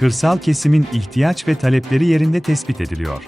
kırsal kesimin ihtiyaç ve talepleri yerinde tespit ediliyor.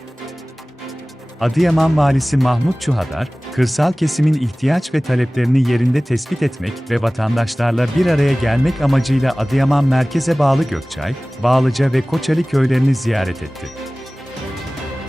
Adıyaman Valisi Mahmut Çuhadar, kırsal kesimin ihtiyaç ve taleplerini yerinde tespit etmek ve vatandaşlarla bir araya gelmek amacıyla Adıyaman merkeze bağlı Gökçay, Bağlıca ve Koçali köylerini ziyaret etti.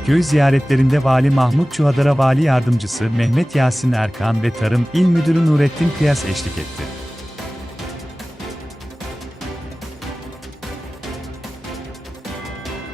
Köy ziyaretlerinde Vali Mahmut Çuhadar'a Vali Yardımcısı Mehmet Yasin Erkan ve Tarım İl Müdürü Nurettin Kıyas eşlik etti.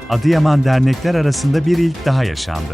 Adıyaman dernekler arasında bir ilk daha yaşandı.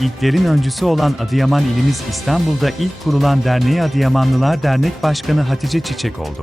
İlklerin öncüsü olan Adıyaman ilimiz İstanbul'da ilk kurulan derneği Adıyamanlılar Dernek Başkanı Hatice Çiçek oldu.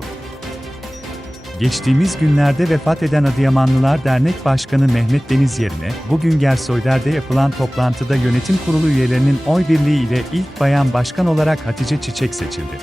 Geçtiğimiz günlerde vefat eden Adıyamanlılar Dernek Başkanı Mehmet Deniz yerine, bugün Gersoyder'de yapılan toplantıda yönetim kurulu üyelerinin oy birliği ile ilk bayan başkan olarak Hatice Çiçek seçildi.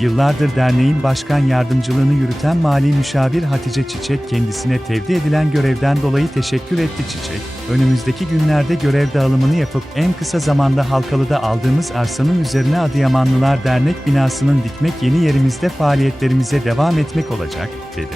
Yıllardır derneğin başkan yardımcılığını yürüten mali müşavir Hatice Çiçek kendisine tevdi edilen görevden dolayı teşekkür etti Çiçek. Önümüzdeki günlerde görev dağılımını yapıp en kısa zamanda Halkalı'da aldığımız arsanın üzerine Adıyamanlılar Dernek binasının dikmek yeni yerimizde faaliyetlerimize devam etmek olacak, dedi.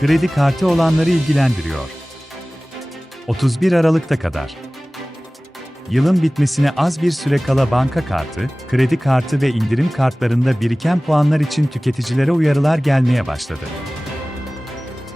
Kredi kartı olanları ilgilendiriyor. 31 Aralık'ta kadar. Yılın bitmesine az bir süre kala banka kartı, kredi kartı ve indirim kartlarında biriken puanlar için tüketicilere uyarılar gelmeye başladı.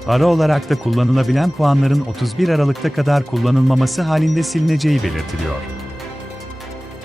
Ara olarak da kullanılabilen puanların 31 Aralık'ta kadar kullanılmaması halinde silineceği belirtiliyor.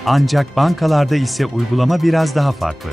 Ancak bankalarda ise uygulama biraz daha farklı.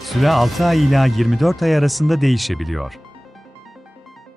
Süre 6 ay ila 24 ay arasında değişebiliyor.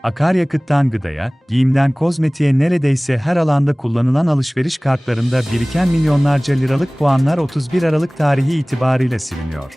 Akaryakıttan gıdaya, giyimden kozmetiğe neredeyse her alanda kullanılan alışveriş kartlarında biriken milyonlarca liralık puanlar 31 Aralık tarihi itibariyle siliniyor.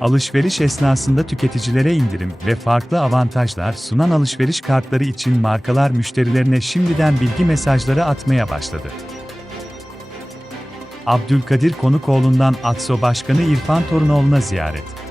Alışveriş esnasında tüketicilere indirim ve farklı avantajlar sunan alışveriş kartları için markalar müşterilerine şimdiden bilgi mesajları atmaya başladı. Abdülkadir Konukoğlu'ndan ATSO Başkanı İrfan Torunoğlu'na ziyaret.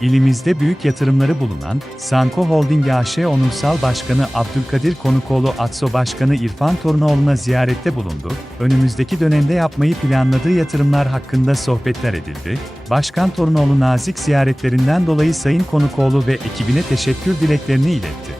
İlimizde büyük yatırımları bulunan Sanko Holding AŞ Onursal Başkanı Abdülkadir Konukoğlu ATSO Başkanı İrfan Torunoğlu'na ziyarette bulundu. Önümüzdeki dönemde yapmayı planladığı yatırımlar hakkında sohbetler edildi. Başkan Torunoğlu nazik ziyaretlerinden dolayı Sayın Konukoğlu ve ekibine teşekkür dileklerini iletti.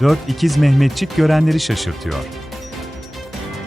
4 ikiz Mehmetçik görenleri şaşırtıyor.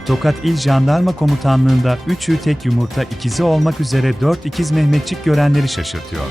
Tokat İl Jandarma Komutanlığı'nda 3'ü tek yumurta ikizi olmak üzere 4 ikiz Mehmetçik görenleri şaşırtıyor.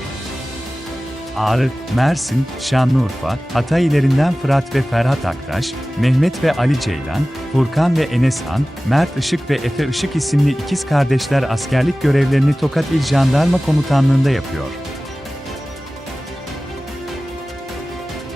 Ağrı, Mersin, Şanlıurfa, Hatay ilerinden Fırat ve Ferhat Aktaş, Mehmet ve Ali Ceylan, Furkan ve Enes Han, Mert Işık ve Efe Işık isimli ikiz kardeşler askerlik görevlerini Tokat İl Jandarma Komutanlığı'nda yapıyor.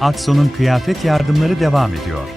Akso'nun kıyafet yardımları devam ediyor.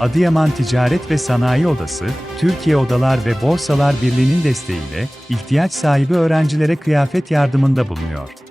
Adıyaman Ticaret ve Sanayi Odası, Türkiye Odalar ve Borsalar Birliği'nin desteğiyle ihtiyaç sahibi öğrencilere kıyafet yardımında bulunuyor.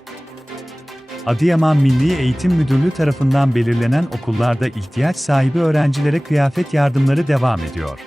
Adıyaman Milli Eğitim Müdürlüğü tarafından belirlenen okullarda ihtiyaç sahibi öğrencilere kıyafet yardımları devam ediyor.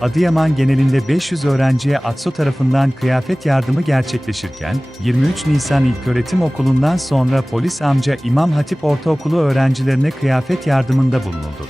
Adıyaman genelinde 500 öğrenciye ATSO tarafından kıyafet yardımı gerçekleşirken, 23 Nisan İlköğretim Okulu'ndan sonra Polis Amca İmam Hatip Ortaokulu öğrencilerine kıyafet yardımında bulunuldu.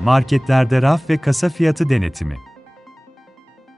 Marketlerde raf ve kasa fiyatı denetimi.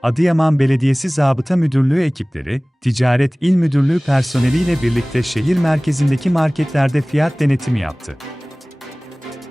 Adıyaman Belediyesi Zabıta Müdürlüğü ekipleri, Ticaret İl Müdürlüğü personeliyle birlikte şehir merkezindeki marketlerde fiyat denetimi yaptı.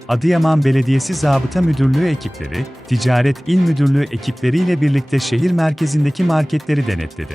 Adıyaman Belediyesi Zabıta Müdürlüğü ekipleri, Ticaret İl Müdürlüğü ekipleriyle birlikte şehir merkezindeki marketleri denetledi.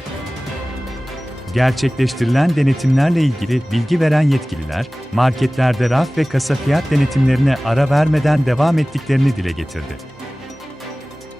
Gerçekleştirilen denetimlerle ilgili bilgi veren yetkililer, marketlerde raf ve kasa fiyat denetimlerine ara vermeden devam ettiklerini dile getirdi.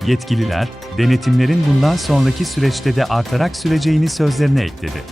Yetkililer, denetimlerin bundan sonraki süreçte de artarak süreceğini sözlerine ekledi.